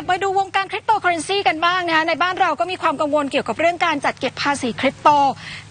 บมาดูวงการคริปโตเคอเรนซีกันบ้างนะคะในบ้านเราก็มีความกังวลเกี่ยวกับเรื่องการจัดเก็บภาษีคริปโต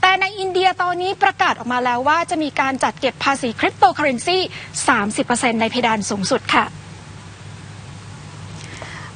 แต่ในอินเดียตอนนี้ประกาศออกมาแล้วว่าจะมีการจัดเก็บภาษีคริปโตเคอเรนซี 30%ในเพดานสูงสุดค่ะ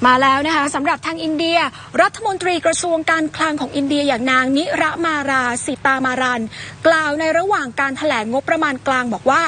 มาแล้วนะคะสำหรับทางอินเดีย รัฐมนตรีกระทรวงการคลังของอินเดียอย่างนางนิระมาราสิตามารัน กล่าวในระหว่างการถแถลงงบประมาณกลางบอกว่า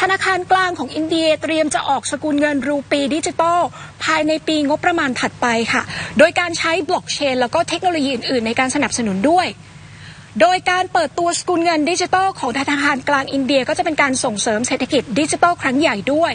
ธนาคารกลางของอินเดียเตรียมจะออกสกุลเงินรูปีดิจิตอลภายในปีงบประมาณถัดไปค่ะ โดยการใช้บล็อกเชน แล้วก็เทคโนโลยีอื่นๆ ในการสนับสนุนด้วย โดยการเปิดตัวสกุลเงินดิจิทัลของธนาคารกลางอินเดียก็จะเป็นการส่งเสริมเศรษฐกิจดิจิทัลครั้งใหญ่ด้วย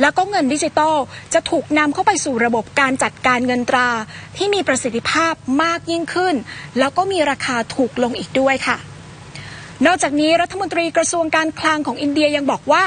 แล้วก็เงินดิจิทัลจะถูกนำเข้าไปสู่ระบบการจัดการเงินตรา ที่มีประสิทธิภาพมากยิ่งขึ้น แล้วก็มีราคาถูกลงอีกด้วยค่ะ นอกจากนี้รัฐมนตรีกระทรวงการคลังของอินเดียยังบอกว่า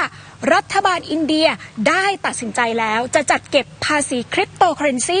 รัฐบาลอินเดียได้ตัดสินใจแล้วจะจัดเก็บภาษีคริปโตเคอเรนซี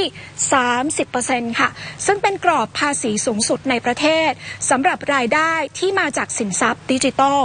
30%ค่ะ ซึ่งเป็นกรอบภาษีสูงสุดในประเทศสำหรับรายได้ที่มาจากสินทรัพย์ดิจิทัล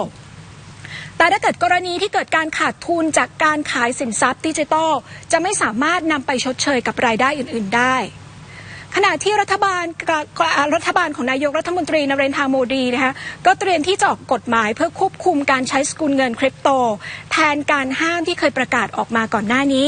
แต่ถ้าเกิดกรณีที่เกิดการขาดทุนจากการขายสินทรัพย์ดิจิทัลจะไม่สามารถนำไปชดเชยกับรายได้อื่น ๆ ได้ ขณะที่รัฐบาลรัฐบาลของนายกรัฐมนตรีนเรนทาโมดีนะคะก็เตรียมที่จะออกกฎหมายเพื่อควบคุมการใช้สกุลเงินคริปโต แทนการห้ามที่เคยประกาศออกมาก่อนหน้านี้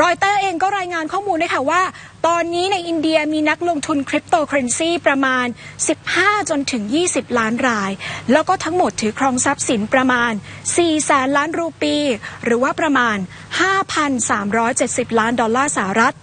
รอยเตอร์เองก็รายงานข้อมูลด้วยค่ะว่า ตอนนี้ในอินเดียมีนักลงทุนคริปโตเคอเรนซีประมาณ 15 จนถึง 20 ล้านราย แล้วก็ทั้งหมดถือครองทรัพย์สินประมาณ 4 แสนล้านรูปี หรือว่าประมาณ 5,370 ล้านดอลลาร์สหรัฐ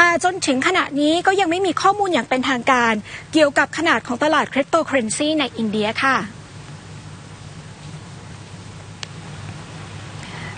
แต่จนถึงขณะนี้ก็ยังไม่มีข้อมูลอย่างเป็นทางการ เกี่ยวกับขนาดของตลาดคริปโตเคอเรนซีในอินเดียค่ะ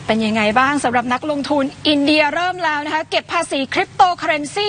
เป็นยังไงบ้างสำหรับนักลงทุนอินเดียเริ่มแล้วนะคะ เก็บภาษีคริปโตเคอเรนซี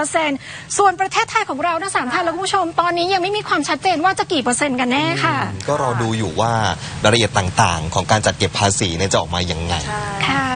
30%ส่วนประเทศไทยของเราทั้งสามท่านและคุณผู้ชม ตอนนี้ยังไม่มีความชัดเจนว่าจะกี่เปอร์เซ็นต์กันแน่ค่ะ ก็รอดูอยู่ว่ารายละเอียดต่างๆ ของการจัดเก็บภาษีเนี่ยจะออกมายังไง ค่ะ